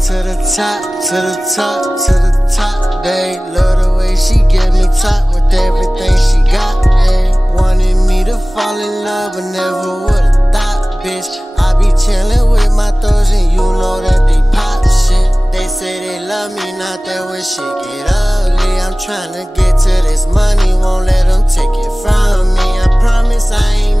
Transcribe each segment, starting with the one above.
to the top, to the top, to the top. They love the way she get me top with everything she got. They wanted me to fall in love, but never would've thought, bitch. I be chillin' with my thugs, and you know that they pop shit. They say they love me, not that when shit get ugly. I'm tryna get to this money, won't let them take it from me. I promise I ain't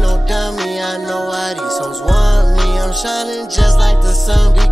no dummy, I know why these hoes want me. I'm shining just like the sun, we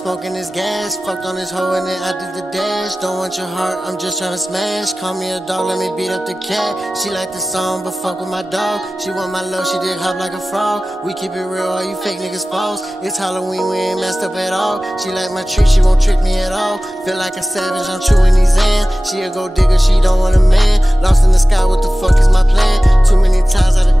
smoking this gas. Fucked on this hoe and then I did the dash. Don't want your heart, I'm just tryna smash. Call me a dog, let me beat up the cat. She like the song, but fuck with my dog. She want my love, she did hop like a frog. We keep it real, all you fake niggas false. It's Halloween, we ain't messed up at all. She like my treat, she won't trick me at all. Feel like a savage, I'm chewing these ends. She a gold digger, she don't want a man. Lost in the sky, what the fuck is my plan? Too many times I done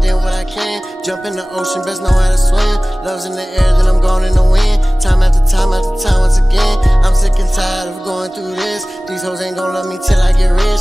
did what I can. Jump in the ocean, best know how to swim. Love's in the air, then I'm gone in the wind. These hoes ain't gon' love me till I get rich.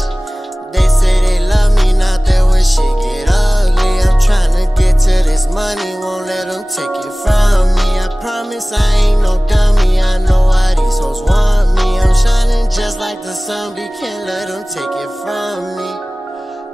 They say they love me, not that when shit get ugly. I'm tryna get to this money, won't let them take it from me. I promise I ain't no dummy, I know why these hoes want me. I'm shining just like the sun, we can't let them take it from me.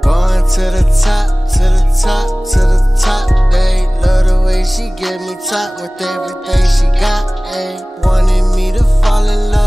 Going to the top, to the top, to the top. They love the way she get me top with everything she got. Ayy, wanted me to fall in love,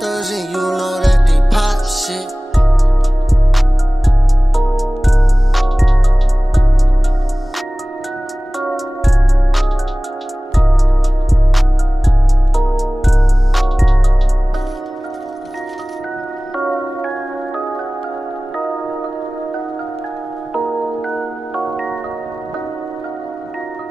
thugs, and you know that they pop shit.